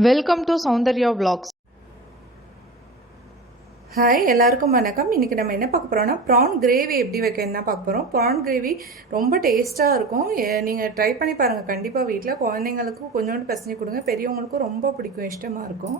Welcome to Soundarya vlogs. Hi எல்லாருக்கும் வணக்கம். இன்றைக்கி நம்ம என்ன பார்க்க போகிறோம்னா ப்ரான் கிரேவி எப்படி வைக்கணும் தான் பார்க்க போகிறோம் ப்ரான் கிரேவி ரொம்ப டேஸ்ட்டாக இருக்கும். நீங்கள் ட்ரை பண்ணி பாருங்கள் கண்டிப்பாக வீட்டில் குழந்தைங்களுக்கும் கொஞ்சோண்டு பசங்க கொடுங்க. பெரியவங்களுக்கும் ரொம்ப பிடிக்கும் இஷ்டமாக இருக்கும்.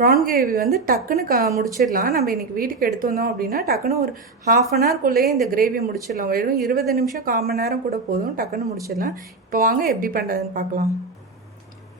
ப்ரான் கிரேவி வந்து டக்குன்னு க முடிச்சிடலாம். நம்ம இன்றைக்கி வீட்டுக்கு எடுத்து வந்தோம் அப்படின்னா டக்குன்னு ஒரு ஹாஃப் அன் ஹவர்க்குள்ளேயே இந்த கிரேவி முடிச்சிடலாம். வெறும் இருபது நிமிஷம் கால் மணி நேரம் கூட போதும். டக்குன்னு முடிச்சிடலாம். இப்போ வாங்க எப்படி பண்ணுறதுன்னு பார்க்கலாம்.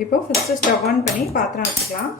இப்போ ஃபஸ்ட்டு ஸ்டவ் ஆன் பண்ணி பாத்திரம் வச்சுக்கலாம்.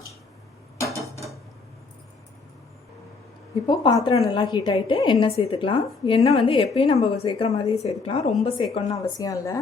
இப்போது பாத்திரம் நல்லா ஹீட் ஆகிட்டு எண்ணெய் சேர்த்துக்கலாம். எண்ணெய் வந்து எப்பயும் நம்ம சேர்க்குற மாதிரி சேர்த்துக்கலாம். ரொம்ப சேர்க்கணும்னு அவசியம் இல்லை.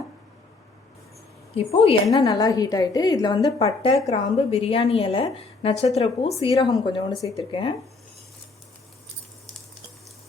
இப்போது எண்ணெய் நல்லா ஹீட் ஆகிட்டு இதில் வந்து பட்டை கிராம்பு பிரியாணி இலை நட்சத்திரப்பூ சீரகம் கொஞ்சோண்டு சேர்த்துருக்கேன்.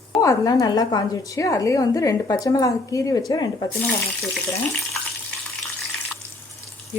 இப்போ அதெல்லாம் நல்லா காஞ்சிடுச்சு. அதுலேயே வந்து ரெண்டு பச்சை மிளகாய் கீறி வச்சு ரெண்டு பச்சை மிளகாய் சேர்த்துக்கிறேன்.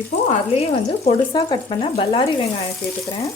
இப்போது அதுலேயே வந்து பொடுசாக கட் பண்ண பல்லாரி வெங்காயம் சேர்த்துக்கிறேன்.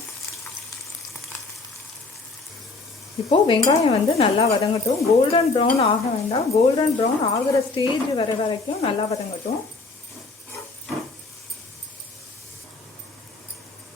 இப்போது வெங்காயம் வந்து நல்லா வதங்கட்டும். கோல்டன் ப்ரௌன் ஆக வேண்டாம். கோல்டன் ப்ரௌன் ஆகிற ஸ்டேஜ் வர வரைக்கும் நல்லா வதங்கட்டும்.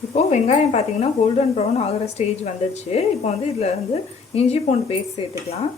இப்போது வெங்காயம் பார்த்தீங்கன்னா கோல்டன் ப்ரௌன் ஆகிற ஸ்டேஜ் வந்துடுச்சு. இப்போ வந்து இதில் வந்து இஞ்சி பூண்டு பேஸ்ட் சேர்த்துக்கலாம்.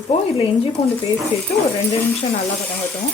இப்போது இதில் இஞ்சி பூண்டு பேஸ்ட் சேர்த்து ஒரு ரெண்டு நிமிஷம் நல்லா வதங்கட்டும்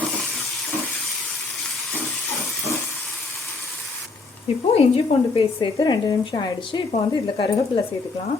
இப்போது இஞ்சி பூண்டு பேஸ்ட் சேர்த்து ரெண்டு நிமிஷம் ஆயிடுச்சு. இப்போ வந்து இதில் கருகப்பிலை சேர்த்துக்கலாம்.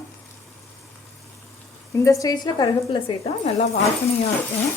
இந்த ஸ்டேஜில் கருவேப்பிலை சேர்த்தா நல்லா வாசனையாக இருக்கும்.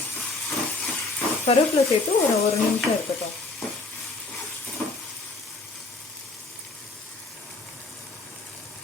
கருவேப்பிலை சேர்த்து ஒரு ஒரு நிமிஷம் இருக்கட்டும்.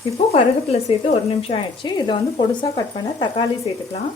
இப்போது கருவேப்பிலை சேர்த்து ஒரு நிமிஷம் ஆயிடுச்சு. இதை வந்து பொடுசாக கட் பண்ண தக்காளி சேர்த்துக்கலாம்.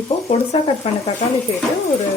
இப்போது பொடுசாக கட் பண்ண தக்காளி சேர்த்து ஒரு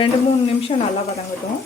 ரெண்டு மூணு நிமிஷம் நல்லா வதங்கட்டும்.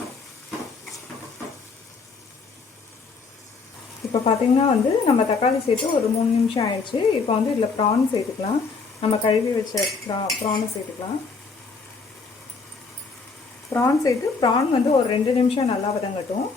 இப்போ பார்த்திங்கன்னா வந்து நம்ம தக்காளி சேர்த்து ஒரு மூணு நிமிஷம் ஆயிடுச்சு. இப்போ வந்து இதில் ப்ரான் சேர்த்துக்கலாம். நம்ம கழுவி வச்ச ப்ரா ப்ரானை சேர்த்துக்கலாம். ப்ரான் சேர்த்து ப்ரான் வந்து ஒரு ரெண்டு நிமிஷம் நல்லா வதங்கட்டும்.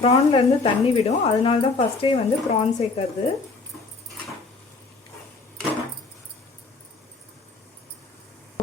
ப்ரான்லேருந்து தண்ணி விடும். அதனால தான் ஃபஸ்ட்டே வந்து ப்ரான் சேர்க்கறது.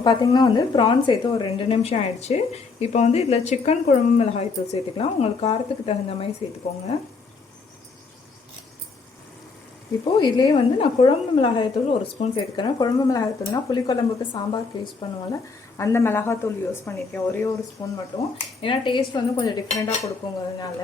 பார்த்திங்கன்னா வந்து ப்ரான் சேர்த்து ஒரு ரெண்டு நிமிஷம் ஆயிடுச்சு. இப்போ வந்து இதில் சிக்கன் குழம்பு மிளகாய் தூள் சேர்த்துக்கலாம். உங்களுக்கு காரத்துக்கு தகுந்த மாதிரி சேர்த்துக்கோங்க. இப்போது இதுலேயே வந்து நான் குழம்பு மிளகாய்த்தூள் ஒரு ஸ்பூன் சேர்த்துக்கிறேன். குழம்பு மிளகாய்த்தூள்னா புளிக்குழம்புக்கு சாம்பாருக்கு யூஸ் பண்ணுவோம்ல அந்த மிளகாத்தூள் யூஸ் பண்ணியிருக்கேன் ஒரே ஒரு ஸ்பூன் மட்டும். ஏன்னா டேஸ்ட் வந்து கொஞ்சம் டிஃப்ரெண்ட்டாக கொடுக்குங்கிறதுனால.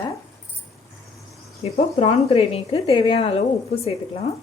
இப்போது ப்ரான் கிரேவிக்கு தேவையான அளவு உப்பு சேர்த்துக்கலாம்.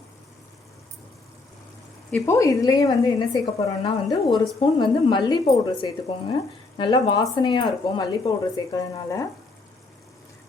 இப்போது இதுலேயே வந்து என்ன சேர்க்க போகிறோம்னா வந்து ஒரு ஸ்பூன் வந்து மல்லி பவுடர் சேர்த்துக்கோங்க. நல்லா வாசனையாக இருக்கும் மல்லி பவுடர் சேர்க்கறதுனால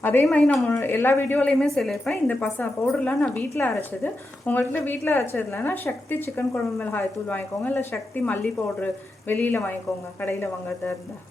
அதே மாதிரி நம்ம எல்லா வீடியோலையுமே சொல்லியிருப்பேன். இந்த பச பவுடர்லாம் நான் வீட்டில் அரைச்சது. உங்கள்கிட்ட வீட்டில் அரைச்சதுலனா சக்தி சிக்கன் குழம்பு மிளகாய் தூள் வாங்கிக்கோங்க. இல்லை சக்தி மல்லி பவுட்ரு வெளியில் வாங்கிக்கோங்க. கடையில் வாங்குறதா இருந்தால்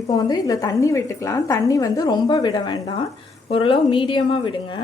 இப்போ வந்து இதில் தண்ணி விட்டுக்கலாம். தண்ணி வந்து ரொம்ப விட வேண்டாம். ஓரளவு மீடியமாக விடுங்க.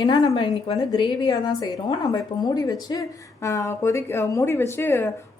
ஏன்னா நம்ம இன்றைக்கி வந்து கிரேவியாக தான் செய்கிறோம் நம்ம இப்போ மூடி வச்சு கொதி மூடி வச்சு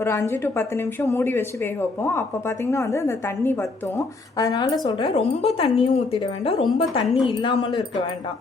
ஒரு அஞ்சு டு பத்து நிமிஷம் மூடி வச்சு வேக வைப்போம். அப்போ பார்த்திங்கன்னா வந்து அந்த தண்ணி வற்றும் அதனால் சொல்கிறேன் ரொம்ப தண்ணியும் ஊற்றிட வேண்டாம். ரொம்ப தண்ணி இல்லாமலும் இருக்க வேண்டாம்.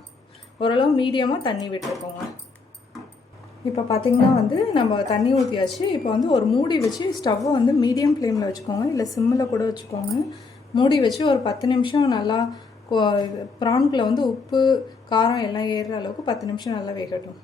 ஓரளவு மீடியமாக தண்ணி விட்டுருக்கோங்க இப்போ பார்த்திங்கன்னா வந்து நம்ம தண்ணி ஊற்றியாச்சு இப்போ வந்து ஒரு மூடி வச்சு ஸ்டவ்வை வந்து மீடியம் ஃப்ளேமில் வச்சுக்கோங்க. இல்லை சிம்மில் கூட வச்சுக்கோங்க. மூடி வச்சு ஒரு பத்து நிமிஷம் நல்லா ப்ரான்கில் வந்து உப்பு காரம் எல்லாம் ஏறுற அளவுக்கு பத்து நிமிஷம் நல்லா வேகட்டும்.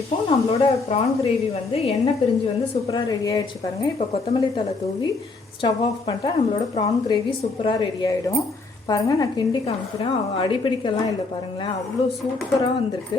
இப்போது நம்மளோட ப்ரான் கிரேவி வந்து எண்ணெய் பிரிஞ்சு வந்து சூப்பராக ரெடி ஆகிடுச்சு பாருங்கள் இப்போ கொத்தமல்லி தலை தூவி ஸ்டவ் ஆஃப் பண்ணிட்டா நம்மளோட ப்ரான் கிரேவி சூப்பராக ரெடி ஆகிடும் பாருங்கள் நான் கிண்டி காமிக்கிறேன். அடிப்பிடிக்கெல்லாம் இல்லை பாருங்களேன். அவ்வளோ சூப்பராக வந்திருக்கு.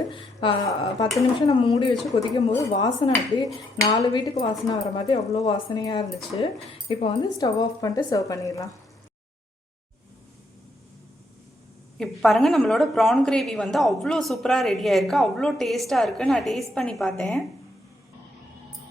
பத்து நிமிஷம் நம்ம மூடி வச்சு கொதிக்கும் போது வாசனை அப்படியே நாலு வீட்டுக்கு வாசனை வர மாதிரி அவ்வளோ வாசனையாக இருந்துச்சு. இப்போ வந்து ஸ்டவ் ஆஃப் பண்ணிட்டு சர்வ் பண்ணிடலாம். இப்போ பாருங்கள் நம்மளோட ப்ரான் கிரேவி வந்து அவ்வளோ சூப்பராக ரெடி ஆயிருக்கு. அவ்வளோ டேஸ்ட்டாக இருக்குது நான் டேஸ்ட் பண்ணி பார்த்தேன்.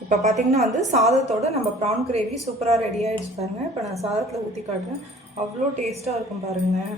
இப்போ பார்த்தீங்கன்னா வந்து சாதத்தோட நம்ம ப்ரான் கிரேவி சூப்பராக ரெடி ஆகிடுச்சு பாருங்கள் இப்போ நான் சாதத்தில் ஊற்றி காட்டுறேன். அவ்வளோ டேஸ்ட்டாக இருக்கும் பாருங்கள்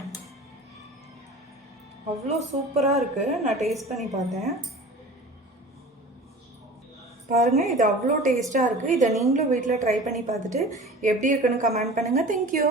அவ்வளோ சூப்பராக இருக்குது நான் டேஸ்ட் பண்ணி பார்த்தேன். பாருங்கள் இது அவ்வளோ டேஸ்ட்டாக இருக்குது இதை நீங்களும் வீட்டில் ட்ரை பண்ணி பார்த்துட்டு எப்படி இருக்குன்னு கமெண்ட் பண்ணுங்கள் தேங்க்யூ